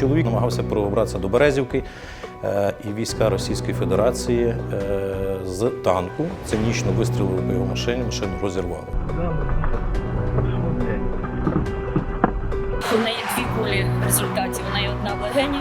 Чоловік намагався пробратися до Березівки, е, і війська Російської Федерації е, з танку цинічно вистрілили по його машині, машину розірвали. У неї дві кулі в результаті. У неї одна в легені,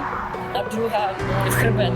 а друга в хребет.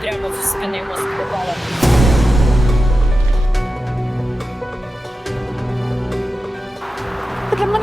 Прямо в спини мозк попала.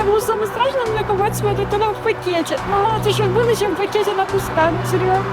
Для мене було саме страшно мене ховати свою дитину в пакеті. Мама, це що вбили, ще в пакеті на кустах. Серйозно.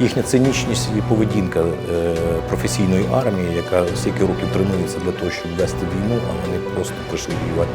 Їхня цинічність і поведінка е, професійної армії, яка стільки років тренується для того, щоб вести війну, а вони просто прийшли воювати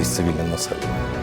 із цивільним населенням.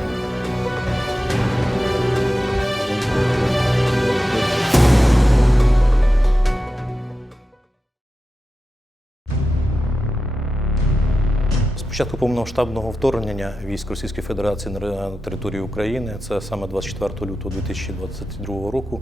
Початку повномасштабного вторгнення військ Російської Федерації на територію України, це саме 24 лютого 2022 року,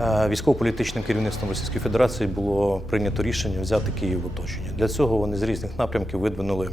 е, військово-політичним керівництвом Російської Федерації було прийнято рішення взяти Київ в оточення. Для цього вони з різних напрямків видвинули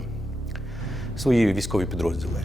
свої військові підрозділи.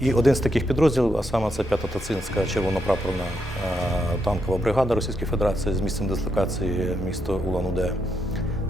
І один з таких підрозділів, а саме це 5-та Тацинська червонопрапорна е, танкова бригада Російської Федерації з місцем дислокації місто Улан-Удэ.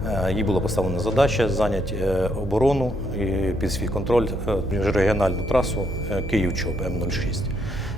Е, Їй була поставлена задача зайняти е, оборону і під свій контроль е, міжрегіональну трасу Київ-Чоп М06.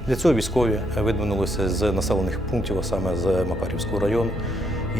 Для цього військові видвинулися з населених пунктів, а саме з Макарівського району,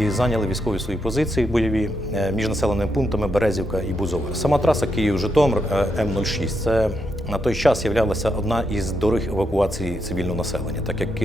і зайняли військові свої позиції бойові між населеними пунктами Березівка і Бузова. Сама траса Київ-Житомир е, М06 це на той час являлася одна із дорог евакуації цивільного населення, так як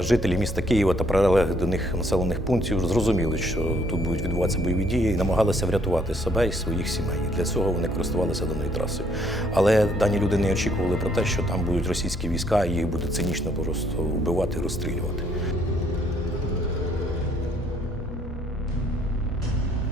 Жителі міста Києва та прилеглих до них населених пунктів зрозуміли, що тут будуть відбуватися бойові дії і намагалися врятувати себе і своїх сімей. Для цього вони користувалися даною трасою. Але дані люди не очікували про те, що там будуть російські війська, і їх буде цинічно просто вбивати і розстрілювати.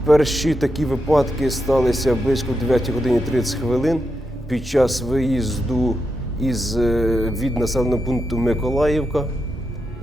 Перші такі випадки сталися близько 9 годині 30 хвилин під час виїзду із, е, від населеного пункту Миколаївка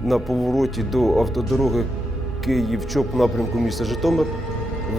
на повороті до автодороги Київ-Чоп напрямку міста Житомир.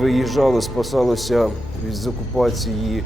Виїжджало, спасалося з окупації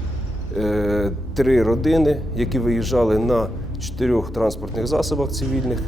е, три родини, які виїжджали на чотирьох транспортних засобах цивільних.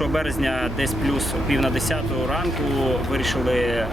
1 березня десь плюс пів на 10 ранку вирішили е,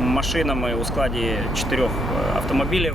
машинами у складі чотирьох е, автомобілів,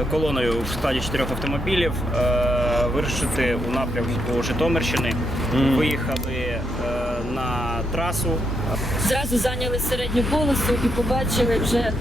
е, колоною в складі чотирьох автомобілів е, вирушити у напрямку Житомирщини. Виїхали е, на трасу. Зразу зайняли середню полосу і побачили вже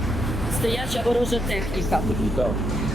стояча ворожа техніка.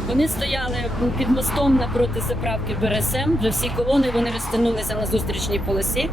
Вони стояли під мостом напроти заправки БРСМ. Вже всі колони вони розтягнулися на зустрічній полосі.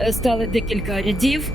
Е, Стали декілька рядів.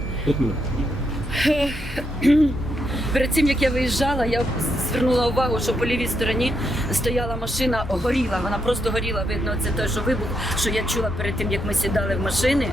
Перед цим як я виїжджала, я звернула увагу, що по лівій стороні стояла машина, горіла. Вона просто горіла. Видно, це той, що вибух, що я чула перед тим, як ми сідали в машини.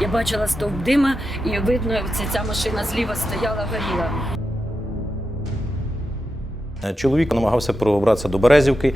Я бачила стовп дима, і видно, це ця машина зліва стояла, горіла. Е, Чоловік намагався пробратися до Березівки,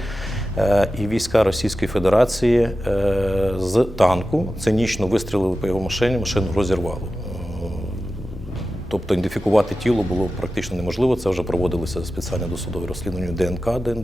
е, і війська Російської Федерації е, з танку цинічно вистрілили по його машині, машину розірвало. Тобто ідентифікувати тіло було практично неможливо. Це вже проводилося спеціальне досудове розслідування ДНК, де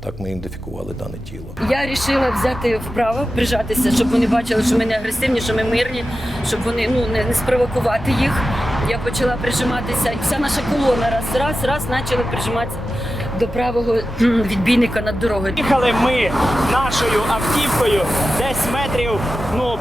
так ми ідентифікували дане тіло. Я вирішила взяти вправо, прижатися, щоб вони бачили, що ми не агресивні, що ми мирні, щоб вони ну не, не спровокувати їх. Я почала прижиматися, і вся наша колона раз, раз, раз почали прижиматися до правого відбійника над дорогою. Їхали ми нашою автівкою десь метрів ну,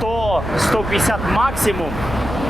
100-150 максимум.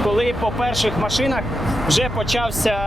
Коли по перших машинах вже почався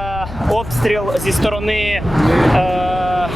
обстріл зі сторони е,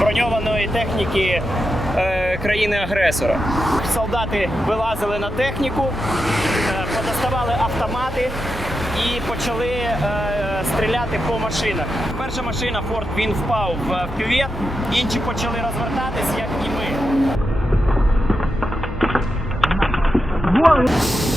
броньованої техніки е, країни-агресора. Солдати вилазили на техніку, е, подоставали автомати і почали е, стріляти по машинах. Перша машина Форд він впав в кювет, інші почали розвертатись, як і ми.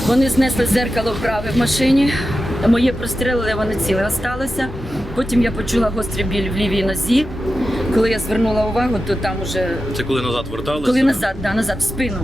Вони знесли зеркало праве в машині. Моє прострелили, воно ціле осталося. Потім я почула гострий біль в лівій нозі. Коли я звернула увагу, то там уже Це коли назад верталися? Коли назад, да, назад в спину.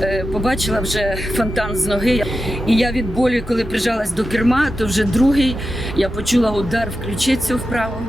Е, Побачила вже фонтан з ноги. І я від болю, коли прижалась до керма, то вже другий я почула удар в ключицю вправо.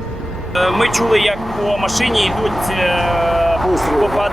Е, Ми чули, як по машині йдуть е,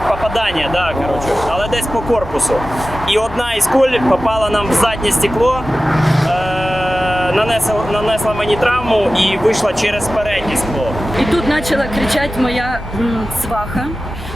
попадання, да, коротше, але десь по корпусу. І одна із куль попала нам в заднє стекло, е, нанесла, нанесла мені травму і вийшла через переднє скло. І тут почала кричати моя сваха.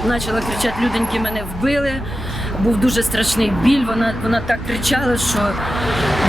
Почала кричати, люденьки мене вбили. Був дуже страшний біль. Вона, вона так кричала, що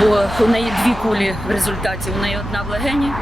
бо у неї дві кулі в результаті. У неї одна в легені,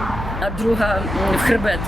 а друга в хребет.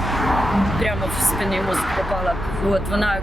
Прямо в спини мозок попала. От вона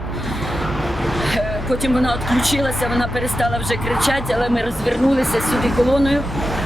Е, Потім вона відключилася, вона перестала вже кричати, але ми розвернулися сюди колоною,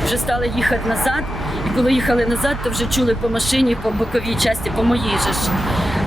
вже стали їхати назад. І коли їхали назад, то вже чули по машині, по боковій часті, по моїй же ж.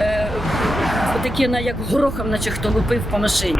Е, таке як горохом, наче хто лупив по машині.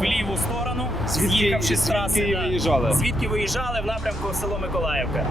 в ліву сторону, з'їхавши з траси. да. виїжджали? Звідки виїжджали в напрямку село Миколаївка.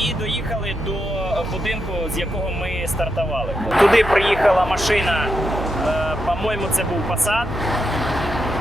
І доїхали до будинку, з якого ми стартували. Туди приїхала машина, е, по-моєму, це був Passat.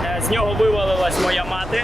Е, З нього вивалилась моя мати.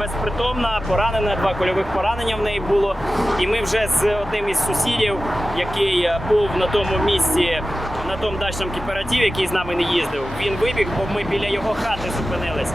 Безпритомна, поранена, два кульових поранення в неї було. І ми вже з одним із сусідів, який е, був на тому місці, на тому дачному кооперативі, який з нами не їздив, він вибіг, бо ми біля його хати зупинились.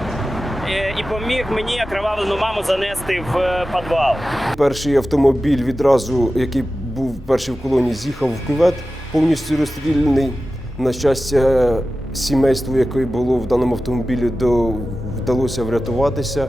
Е, І поміг мені окровавлену маму занести в е, підвал. Перший автомобіль відразу, який був перший в колоні, з'їхав в кювет, повністю розстріляний. На щастя, сімейству, яке було в даному автомобілі, до, вдалося врятуватися,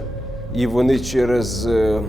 і вони через е,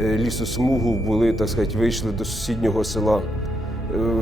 лісосмугу були, так сказати, вийшли до сусіднього села.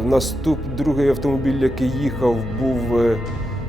Наступ, другий автомобіль, який їхав, був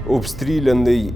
обстріляний,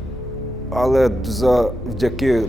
але завдяки е,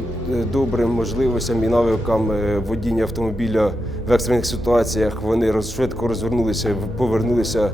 добрим можливостям і навикам е, водіння автомобіля в екстрених ситуаціях вони швидко розвернулися, повернулися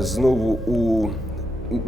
знову у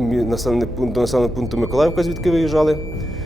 населений пункт до населеного пункту Миколаївка, звідки виїжджали.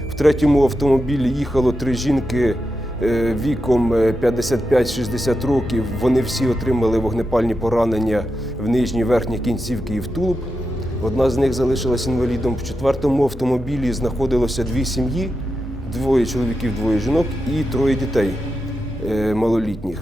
В третьому автомобілі їхало три жінки е, віком е, 55-60 років. Вони всі отримали вогнепальні поранення в нижній верхній кінцівки і в тулуб. Одна з них залишилась інвалідом. В четвертому автомобілі знаходилося дві сім'ї: двоє чоловіків, двоє жінок і троє дітей е, малолітніх.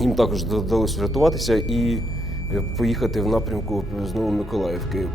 Їм також вдалося врятуватися і е, поїхати в напрямку знову Миколаївки.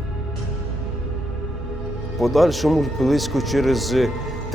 В Подальшому близько через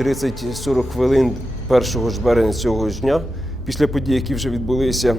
30-40 хвилин 1 ж березня цього ж дня, після подій, які вже відбулися,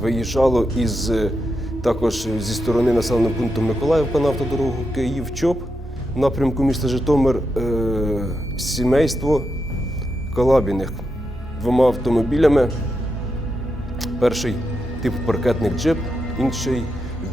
виїжджало із е, також зі сторони населеного пункту Миколаївка на автодорогу Київ-Чоп в напрямку міста Житомир е, сімейство Калабіних двома автомобілями. Перший типу паркетник джип, інший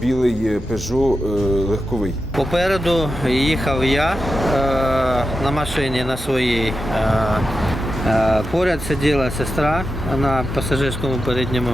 білий Peugeot е, легковий. Попереду їхав я е, на машині на своїй. Е, поряд сиділа сестра на пасажирському передньому.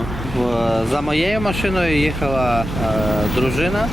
За моєю машиною їхала е, дружина.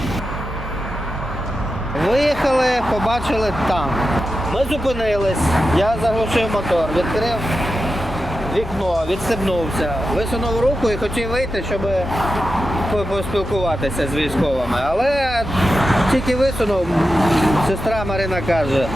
Виїхали, побачили танк. Ми зупинились, я заглушив мотор, відкрив вікно, відстебнувся, висунув руку і хотів вийти, щоб поспілкуватися з військовими. Але тільки висунув, сестра Марина каже,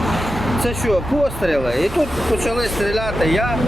це що, постріли? І тут почали стріляти. Я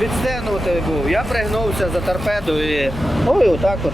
відстегнутий був, я пригнувся за торпеду і ну, і отак от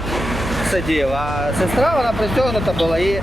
сидів. А сестра вона пристегнута була і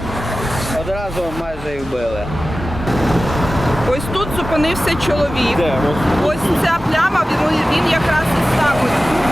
одразу майже і вбили. Ось тут зупинився чоловік. Ось ця пляма, він, він якраз і став ось тут,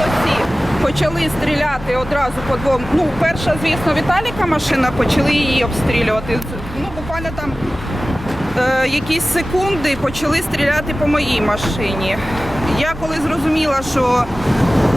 на цій полосі. Почали стріляти одразу по двом. Ну, перша, звісно, Віталіка машина, почали її обстрілювати. Ну, буквально там якісь секунди почали стріляти по моїй машині. Я коли зрозуміла, що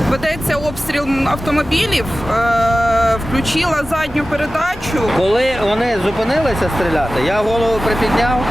ведеться обстріл автомобілів, е, включила задню передачу. Коли вони зупинилися стріляти, я голову припідняв,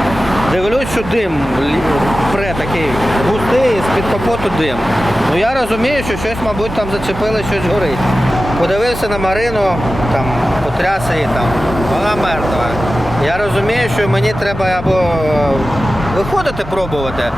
дивлюсь, що дим пре такий густий, з-під капоту дим. Ну я розумію, що щось, мабуть, там зачепили, щось горить. Подивився на Марину, там потряс там, вона мертва. Я розумію, що мені треба або виходити пробувати,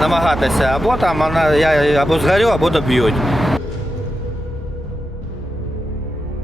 намагатися, або там вона, я або згорю, або доб'ють.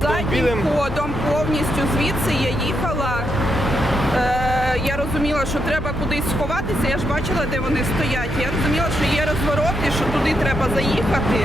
Заднім ходом повністю звідси я їхала. Я розуміла, що треба кудись сховатися. Я ж бачила, де вони стоять. Я розуміла, що є розворот і що туди треба заїхати.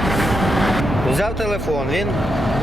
Взяв телефон, він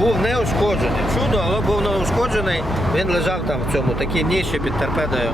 був неушкоджений. Чудо, але був неушкоджений. Він лежав там в цьому такій ніші під торпедою.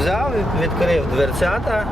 Взяв, відкрив дверцята.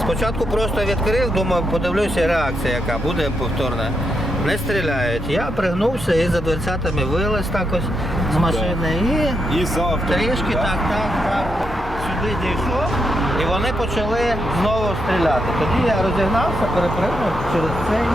Спочатку просто відкрив, думав, подивлюся реакція, яка буде повторна. Не стріляють. Я пригнувся і за дверцятами вилез так ось з машини. І, І за трішки так, так, так. Сюди дійшов, і вони почали знову стріляти. Тоді я розігнався, перепригнув через цей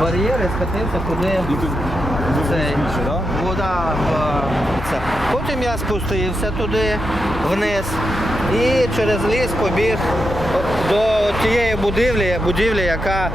бар'єр і скатився туди. І Цей. Вода в це. Потім я спустився туди вниз і через ліс побіг до тієї будівлі, будівлі яка е,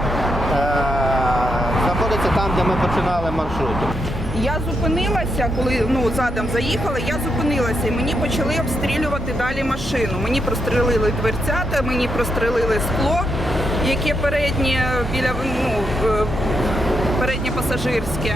знаходиться там, де ми починали маршрут. Я зупинилася, коли ну задом заїхали, я зупинилася і мені почали обстрілювати далі машину. Мені прострелили дверцята, мені прострелили скло, яке переднє біля ну, е, переднє пасажирське.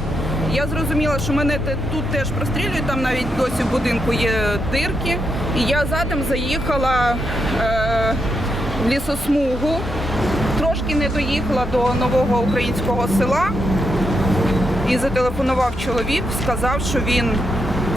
Я зрозуміла, що мене тут теж прострілюють, там навіть досі в будинку є дирки. І я задом заїхала е, в лісосмугу, трошки не доїхала до нового українського села. І зателефонував чоловік, сказав, що він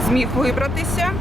зміг вибратися.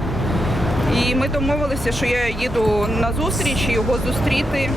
І ми домовилися, що я їду на зустріч і його зустріти.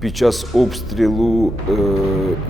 Під час обстрілу е,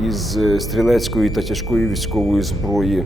із стрілецької та тяжкої військової зброї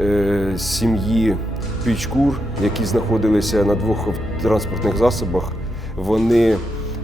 е, сім'ї Пічкур, які знаходилися на двох транспортних засобах, вони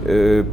е,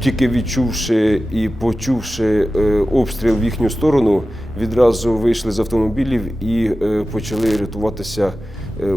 тільки відчувши і почувши е, обстріл в їхню сторону, відразу вийшли з автомобілів і е, почали рятуватися, е,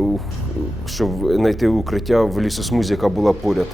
щоб знайти укриття в лісосмузі, яка була поряд.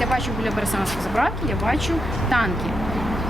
Я бачу біля Бересанської заправки, я бачу танки.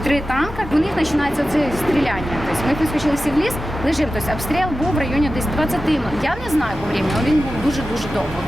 Три танка, у них починається це стріляння. Тобто ми підскочили всі в ліс, лежимо. Тобто обстріл був в районі десь 20. Я не знаю по времени, але він був дуже-дуже довго.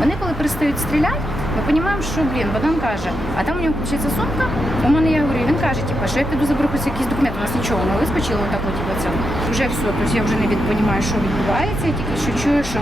Вони коли перестають стріляти, ми розуміємо, що блін, Богдан каже, а там у нього включиться сумка. У мене я говорю, він каже, типу, що я піду заберу якісь документи. У нас нічого, ми вискочили отак, от, типу, це. Вже все. Тобто я вже не розумію, що відбувається. Я тільки що чую, що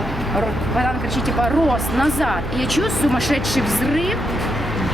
Богдан кричить, типу, рост назад. І я чую сумасшедший взрив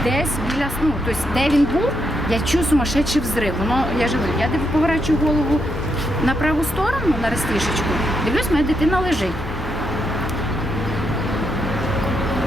десь біля ну, тобто, де він був, я чую сумасшедший взрив. Воно, я ж говорю, я поворачую голову на праву сторону, на рестішечку, дивлюсь, моя дитина лежить.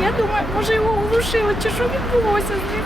Я думаю, може його оглушили, чи що відбулося з ним.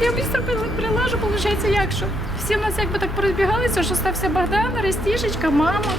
Я быстро прилажу, виходить, як що. Всі в нас якби так порозбігалися, що стався Богдан, Рестішечка, мама.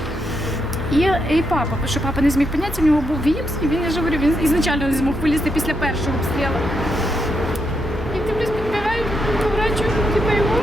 І, і папа, що папа не зміг піднятися, в нього був віпс, і він, я ж говорю, він ізначально не змог вилізти після першого обстрілу. І дивлюсь, підбігаю, поворачую, типу його.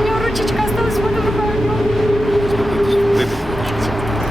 У нього ручечка осталась вода нога у нього.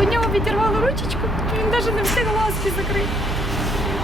У нього відірвало ручечку, він навіть не встиг глазки закрити.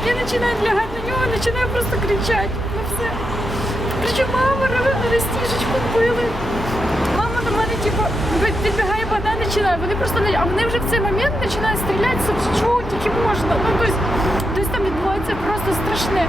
Я починаю лягати на нього, починаю просто кричати на все. Кричу, мама, рестішечку вбили. Мама до мене, типу, відбігає Богдан, починає. Вони просто не, а вони вже в цей момент починають стріляти, з тільки можна. Ну, тобто, тобто там відбувається просто страшне.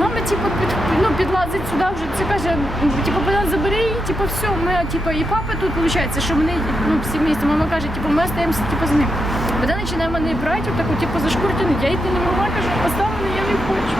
Мама, типу, під, ну, підлазить сюди вже, це каже, ну, типу, Богдан, забери її, типу, все, ми, типу, і папа тут, виходить, що вони, ну, всі вместе. Мама каже, типу, ми остаємося, типу, з ним. Богдан починає мене брати, отаку, типу, за шкуру тянуть. Я йти не могла, кажу, постав мене, я не хочу.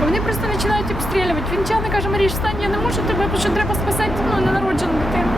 А Вони просто починають обстрілювати. Він Чана каже, Маріш, встань, я не можу тебе, бо що треба спасати ну, ненароджену дитину.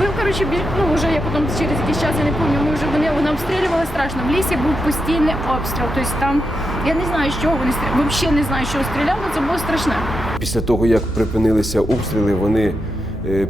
Ми, коротше, біль... ну, вже я потім через якийсь час, я не пам'ятаю, ми вже вони, вони обстрілювали страшно. В лісі був постійний обстріл. Тобто там, я не знаю, з чого вони стріляли, взагалі не знаю, що стріляли, це було страшне. Після того, як припинилися обстріли, вони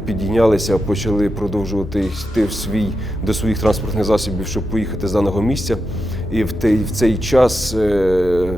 підійнялися, почали продовжувати йти в свій, до своїх транспортних засобів, щоб поїхати з даного місця. І в, той, в цей час, е,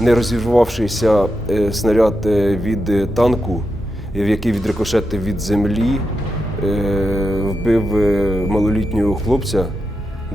не розірвавшися е, снаряд е, від е, танку, е, в який відрикошетив від землі, е, вбив е, малолітнього хлопця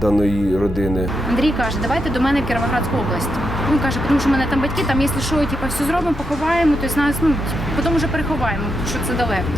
даної родини. Андрій каже, давайте до мене в Кіровоградську область. Він каже, тому що в мене там батьки, там, якщо що, типу, все зробимо, поховаємо, тобто нас, ну, потім вже переховаємо, що це далеко.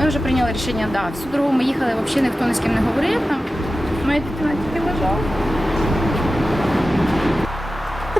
Ми вже прийняли рішення, да. Всю дорогу ми їхали, взагалі ніхто ні з ким не говорив. Там. Моя дитина тільки лежала.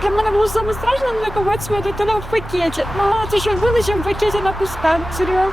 Для мене було саме страшно не ховати свою дитину в пакеті. Мала, це що вбили, чим в пакеті на. Серйозно.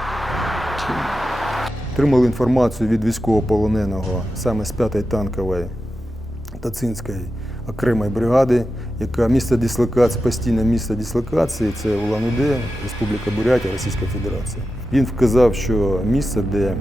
Отримали інформацію від військовополоненого саме з 5-ї танкової Тацинської окремої бригади, яка місце дислокації, постійне місце дислокації це Улан-Удэ, Республіка Бурятія, Російська Федерація. Він вказав, що місце, де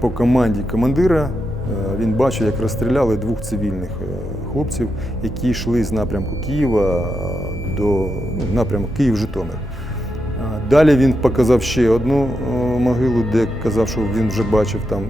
по команді командира е, він бачив, як розстріляли двох цивільних е, хлопців, які йшли з напрямку Києва е, до ну, напрямку Київ-Житомир. Далі він показав ще одну могилу, де казав, що він вже бачив там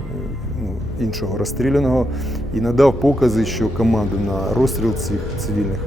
іншого розстріляного, і надав покази, що команду на розстріл цих цивільних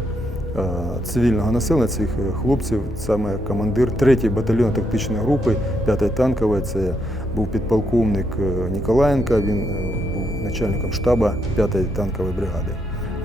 е, цивільного населення, цих е, хлопців, саме командир 3-ї батальйону тактичної групи 5-ї танкової, це був підполковник е, Ніколаєнка, він був начальником штабу 5-ї танкової бригади.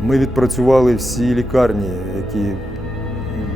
Ми відпрацювали всі лікарні, які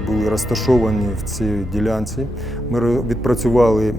були розташовані в цій ділянці. Ми відпрацювали е,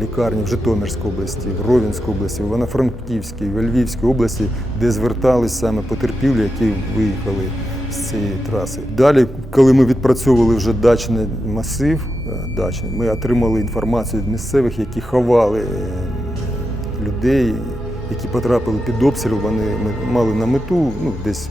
лікарні в Житомирській області, в Ровенській області, в Івано-Франківській, в Львівській області, де звертались саме потерпілі, які виїхали з цієї траси. Далі, коли ми відпрацьовували вже дачний масив, е, дачний, ми отримали інформацію від місцевих, які ховали е, людей, які потрапили під обстріл. Вони мали на мету ну, десь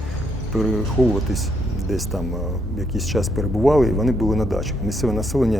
переховуватись, десь там е, якийсь час перебували, і вони були на дачах. Місцеве населення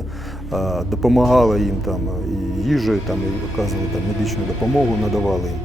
е, допомагало їм там е, і їжею, там, і оказували там, медичну допомогу, надавали їм.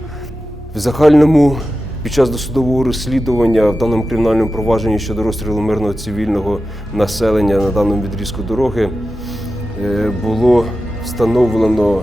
В загальному під час досудового розслідування в даному кримінальному провадженні щодо розстрілу мирного цивільного населення на даному відрізку дороги було встановлено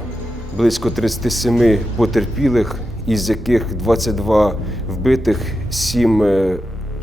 близько 37 потерпілих, із яких 22 вбитих, 7 е,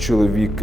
чоловік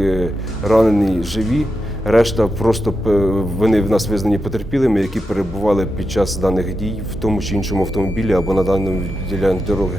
ранений, живі. Решта просто е, вони в нас визнані потерпілими, які перебували під час даних дій в тому чи іншому автомобілі або на даному ділянці дороги.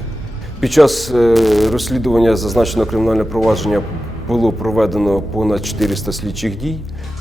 Під час е, розслідування зазначеного кримінального провадження було проведено понад 400 слідчих дій,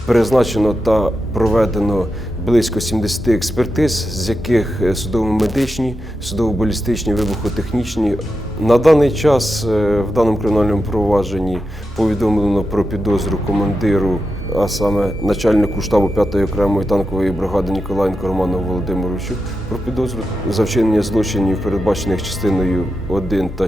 призначено та проведено близько 70 експертиз, з яких е, судово-медичні, судово-балістичні, вибухотехнічні. На даний час е, в даному кримінальному провадженні повідомлено про підозру командиру, а саме начальнику штабу 5-ї окремої танкової бригади Ніколаєнко Роману Володимировичу про підозру за вчинення злочинів, передбачених частиною 1 та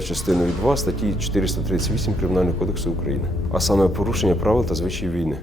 частиною 2 статті 438 Кримінального кодексу України, а саме порушення правил та звичаїв війни.